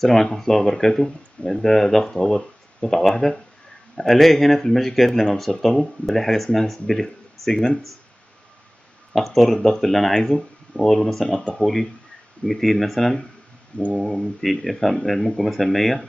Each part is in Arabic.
السلام عليكم ورحمة الله وبركاته. ده duct اهوت قطعة واحدة. ألاقي هنا في الـ MagiCAD لما بسطبه بلاقي حاجة اسمها split segment. أختار الـ duct اللي أنا عايزه وأقول له مثلا قطعهولي ميتين مثلا ممكن مثلا مية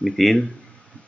ميتين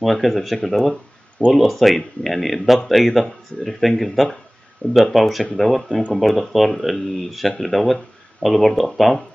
وهكذا بالشكل دوت. وأقول له assign يعني الـ duct أي duct rectangle duct أبدأ أقطعه بالشكل دوت. ممكن برضه أختار الشكل دوت. أقول له برضه أقطعه.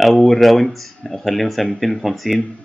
أو الـ round أخليه مثلا ميتين وخمسين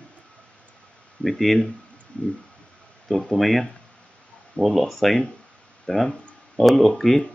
ميتين تلتمية. وأقول له assign تمام؟ أقول له okay.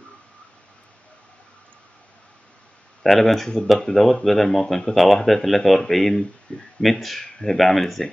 تعالى بقى نشوف الـ duct دوت بدل ما هو كان قطعة واحدة تلاتة وأربعين متر هيبقى عامل إزاي؟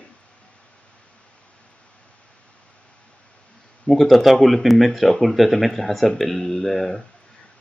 ممكن تقطعه كل اتنين متر أو كل تلاتة متر حسب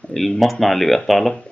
المصنع اللي بيقطع لك.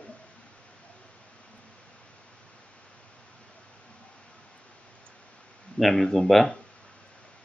نعمل زوم بقى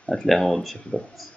هتلاقي هو بالشكل دوت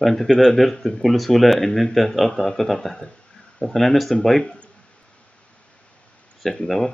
فأنت كده قدرت بكل سهولة إن أنت تقطع القطعة بتاعتك. طب خلينا نرسم بايب بالشكل دوت.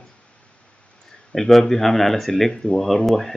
الـ pipe دي هعمل على select وهروح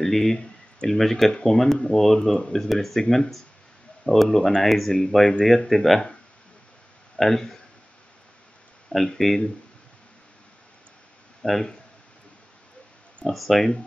للـ MagiCAD common وأقول له split segment أقول له أنا عايز الـ pipe ديت تبقى ألف ألفين ألفين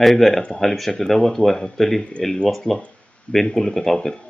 هيبدأ يقطعها لي بالشكل دوت وهيحط لي الوصلة بين كل قطعة وقطعة.